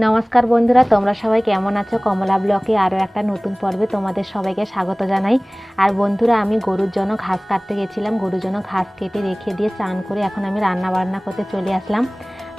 নমস্কার বন্ধুরা, তোমরা সবাই কেমন আছো? কমলা ব্লকে আরও একটা নতুন পর্বে তোমাদের সবাইকে স্বাগত জানাই। আর বন্ধুরা, আমি গরুর জন্য ঘাস কাটতে গেছিলাম। গরুর জন্য ঘাস কেটে রেখে দিয়ে চান করে এখন আমি রান্না বান্না করতে চলে আসলাম।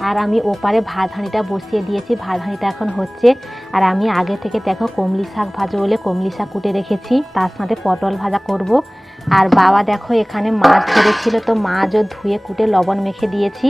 আর আমি ওপারে ভাত হাঁড়িটা বসিয়ে দিয়েছি। ভাত হাঁড়িটা এখন হচ্ছে। আর আমি আগে থেকে দেখো কমলি শাক ভাজো বলে কমলি শাক কুটে রেখেছি। তার সাথে পটল ভাজা করব। আর বাবা দেখো এখানে মাছ ধরেছিল, তো মাছও ধুয়ে কুটে লবণ মেখে দিয়েছি।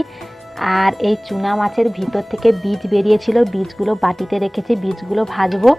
আর এই চুনা মাছের ভিতর থেকে বীজ বেরিয়েছিল, বীজগুলো বাটিতে রেখেছি, বীজগুলো ভাজবো।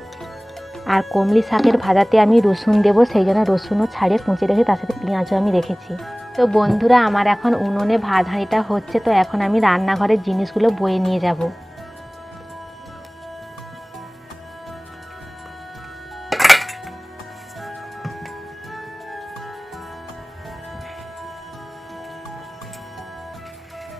আর কমলি শাকের ভাজাতে আমি রসুন দেবো, সেই জন্য রসুনও ছাড়িয়ে কুঁচে রেখে তার সাথে পেঁয়াজও আমি রেখেছি। তো বন্ধুরা, আমার এখন উনুনে ভাত হাঁড়িটা হচ্ছে, তো এখন আমি রান্নাঘরের জিনিসগুলো বয়ে নিয়ে যাব।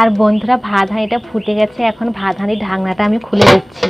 আর বন্ধুরা ভাত হাঁড়িটা ফুটে গেছে। এখন ভাত হাঁড়ির ঢাকনাটা আমি খুলে দিচ্ছি।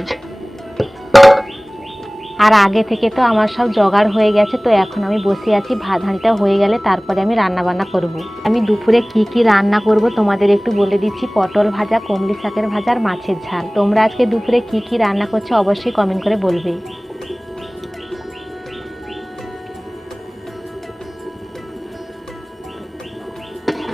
আর আগে থেকে তো আমার সব জোগাড় হয়ে গেছে, তো এখন আমি বসে আছি। ভাত হাঁড়িটা হয়ে গেলে তারপরে আমি রান্না বান্না করব। আমি দুপুরে কি কি রান্না করব তোমাদের একটু বলে দিচ্ছি। পটল ভাজা, কমলি শাকের ভাজা আর মাছের ঝাল। তোমরা আজকে দুপুরে কি কি রান্না করছ অবশ্যই কমেন্ট করে বলবে।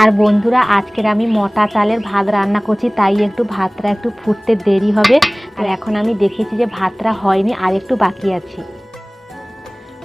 আর বন্ধুরা, আজকের আমি মোটা চালের ভাত রান্না করছি, তাই একটু ভাতটা একটু ফুটতে দেরি হবে। আর এখন আমি দেখেছি যে ভাতটা হয়নি, আর একটু বাকি আছে।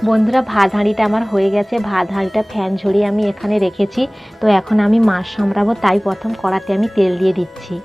বন্ধুরা ভাত হাঁড়িটা আমার হয়ে গেছে ভাত হাঁড়িটা ফ্যান ঝরিয়ে আমি এখানে রেখেছি। তো এখন আমি মাছ সামরাবো, তাই প্রথম কড়াতে আমি তেল দিয়ে দিচ্ছি।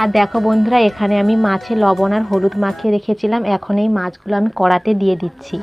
আর দেখো বন্ধুরা, এখানে আমি মাছে লবণ আর হলুদ মাখিয়ে রেখেছিলাম। এখন এই মাছগুলো আমি কড়াতে দিয়ে দিচ্ছি।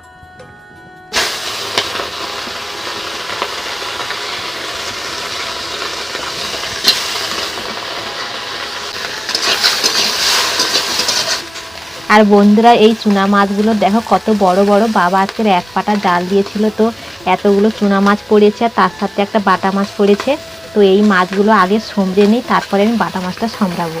আর বন্ধুরা, এই চুনা মাছগুলো দেখো কত বড় বড়। বাবা আজকের এক পাটা জাল দিয়েছিল তো। এতগুলো চুনা মাছ পড়েছে আর তার সাথে একটা বাটা মাছ পড়েছে। তো এই মাছগুলো আগে সমরে নিই, তারপরে আমি বাটা মাছটা সমড়াবো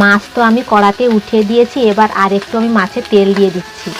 মাছ তো আমি কড়াতে উঠিয়ে দিয়েছি, এবার আরেকটু আমি মাছে তেল দিয়ে দিচ্ছি।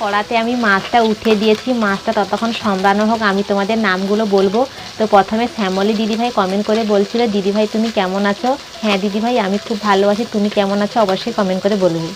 কড়াতে আমি মাছটা উঠিয়ে দিয়েছি, মাছটা ততক্ষণ সম্রানো হোক, আমি তোমাদের নামগুলো বলব। তো প্রথমে শ্যামলী দিদিভাই কমেন্ট করে বলছিল, দিদিভাই, তুমি কেমন আছো? হ্যাঁ দিদিভাই, আমি খুব ভালো আছি। তুমি কেমন আছো? অবশ্যই কমেন্ট করে বলবে।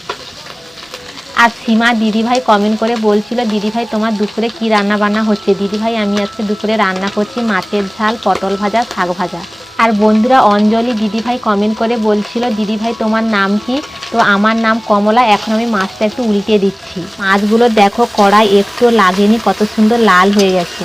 আর সীমা দিদিভাই কমেন্ট করে বলছিল, দিদিভাই, তোমার দুপুরে কি রান্না বান্না হচ্ছে? দিদিভাই, আমি আজকে দুপুরে রান্না করছি মাছের ঝাল, পটল ভাজা, শাক ভাজা। আর বন্ধুরা অঞ্জলি দিদিভাই কমেন্ট করে বলছিল, দিদিভাই, তোমার নাম কি? তো আমার নাম কমলা, এখন আমি মাছটা একটু উল্টে দিচ্ছি। মাছগুলো দেখো, কড়াই একটু লাগেনি, কত সুন্দর লাল হয়ে গেছে।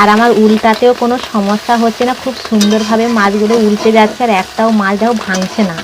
আর আমার উল্টাতেও কোনো সমস্যা হচ্ছে না, খুব সুন্দরভাবে মাছগুলো উল্টে যাচ্ছে, আর একটাও মাছ ভাঙছে না।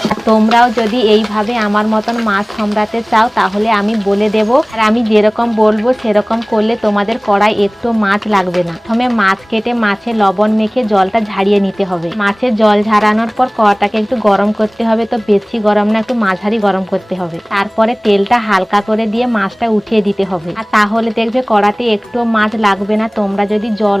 তোমরাও যদি এইভাবে আমার মতন মাছ সামলাতে চাও, তাহলে আমি বলে দেব। আর আমি যেরকম বলব, সেরকম করলে তোমাদের কড়াই একটু মাছ লাগবে না। প্রথমে মাছ কেটে মাছে লবণ মেখে জলটা ঝাড়িয়ে নিতে হবে। মাছের জল ঝাড়ানোর পর কড়াটাকে একটু গরম করতে হবে। তো বেশি গরম না, একটু মাঝারি গরম করতে হবে। তারপরে তেলটা হালকা করে দিয়ে মাছটা উঠিয়ে দিতে হবে। আর তাহলে দেখবে কড়াতে একটু মাছ লাগবে না। তোমরা যদি জল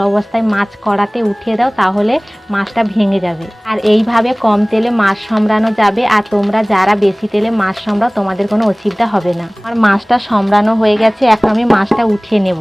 অবস্থায় মাছ কড়াতে উঠিয়ে দাও, তাহলে মাছটা ভেঙে যাবে। আর এইভাবে কম তেলে মাছ সামড়ানো যাবে আর তোমরা যারা বেশি তেলে মাছ সামড়াও তোমাদের কোনো অসুবিধা হবে না। আর মাছটা সামড়ানো হয়ে গেছে, এখন আমি মাছটা উঠিয়ে নেব।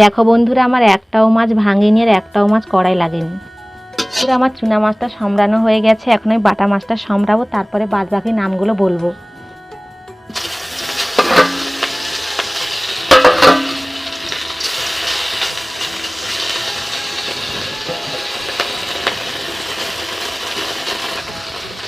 দেখো বন্ধুরা, আমার একটাও মাছ ভাঙেনি আর একটাও মাছ কড়াই লাগেনি। আমার চুনা মাছটা সামড়ানো হয়ে গেছে, এখন আমি বাটা মাছটা সামড়াবো তারপরে বাদ বাকি নামগুলো বলব।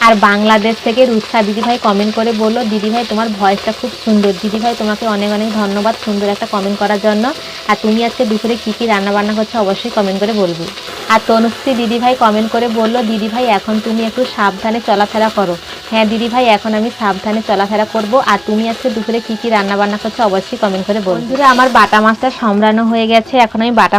আর বাংলাদেশ থেকে রুৎসা দিদিভাই কমেন্ট করে বলল, দিদিভাই, তোমার ভয়েসটা খুব সুন্দর। দিদিভাই, তোমাকে অনেক অনেক ধন্যবাদ সুন্দর একটা কমেন্ট করার জন্য। আর তুমি আজকে দুপুরে কী কী রান্না বান্না করছ অবশ্যই কমেন্ট করে বলবে। আর তনুশ্রী দিদিভাই কমেন্ট করে বলল, দিদিভাই, এখন তুমি একটু সাবধানে চলাফেরা করো। হ্যাঁ দিদিভাই, এখন আমি সাবধানে চলাফেরা করব। আর তুমি আজকে দুপুরে কী কী রান্না বান্না করছ অবশ্যই কমেন্ট করে বলবে। আমার বাটা মাছটা সম্রানো হয়ে গেছে। এখন আমি বাটা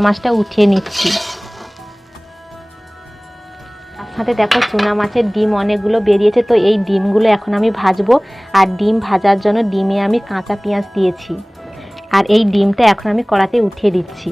মাছটা উঠিয়ে নিচ্ছি। সাথে দেখো চুনা মাছের ডিম অনেকগুলো বেরিয়েছে, তো এই ডিমগুলো এখন আমি ভাজবো। আর ডিম ভাজার জন্য ডিমে আমি কাঁচা পেঁয়াজ দিয়েছি। আর এই ডিমটা এখন আমি কড়াতে উঠিয়ে দিচ্ছি।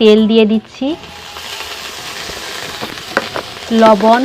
তেল দিয়ে দিচ্ছি। লবণ,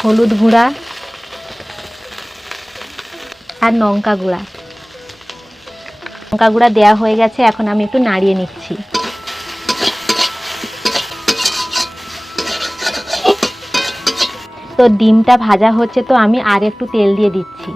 হলুদ গুঁড়া, আর লঙ্কা গুঁড়া। লঙ্কা গুঁড়া দেওয়া হয়ে গেছে, এখন আমি একটু নাড়িয়ে নিচ্ছি। তো ডিমটা ভাজা হচ্ছে তো আমি আর একটু তেল দিয়ে দিচ্ছি।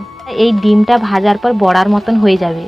এই ডিমটা ভাজার পর বড়ার মতন হয়ে যাবে।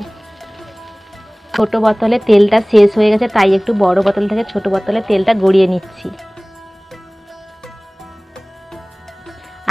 ছোট বোতলে তেলটা শেষ হয়ে গেছে, তাই একটু বড় বোতল থেকে ছোট বোতলে তেলটা গড়িয়ে নিচ্ছি।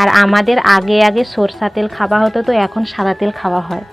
আর আমাদের আগে আগে সরষা তেল খাওয়া হতো তো, এখন সাদা তেল খাওয়া হয়।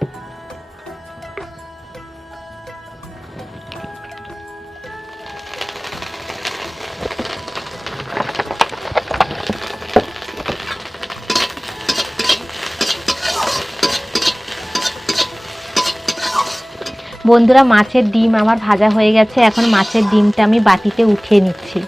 বন্ধুরা, মাছের ডিম আমার ভাজা হয়ে গেছে। এখন মাছের ডিমটা আমি বাটিতে উঠিয়ে নিচ্ছি।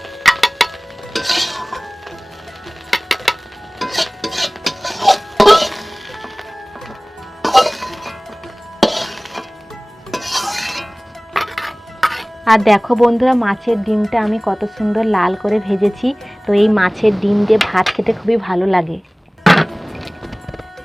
আর দেখো বন্ধুরা, মাছের ডিমটা আমি কত সুন্দর লাল করে ভেজেছি। তো এই মাছের ডিম দিয়ে ভাত খেতে খুবই ভালো লাগে।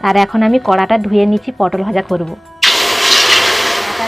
আর এখন আমি কড়াটা ধুয়ে নিচ্ছি, পটল ভাজা করব।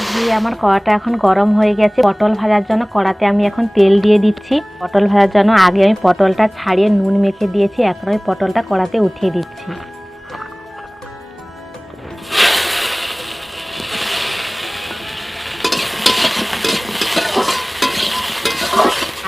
কড়াটা ধুয়ে আমার কড়াটা এখন গরম হয়ে গেছে। পটল ভাজার জন্য কড়াতে আমি এখন তেল দিয়ে দিচ্ছি। পটল ভাজার জন্য আগে আমি পটলটা ছাড়িয়ে নুন মেখে দিয়েছি। এখন আমি পটলটা কড়াতে উঠিয়ে দিচ্ছি।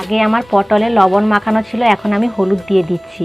আগে আমার পটলে লবণ মাখানো ছিল, এখন আমি হলুদ দিয়ে দিচ্ছি।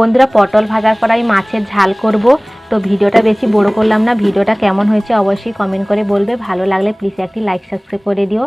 বন্ধুরা, পটল ভাজার পর আমি মাছের ঝাল করব। তো ভিডিওটা বেশি বড় করলাম না, ভিডিওটা কেমন হয়েছে অবশ্যই কমেন্ট করে বলবে। ভালো লাগলে প্লিজ একটি লাইক সাবস্ক্রাইব করে দিও।